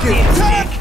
Take.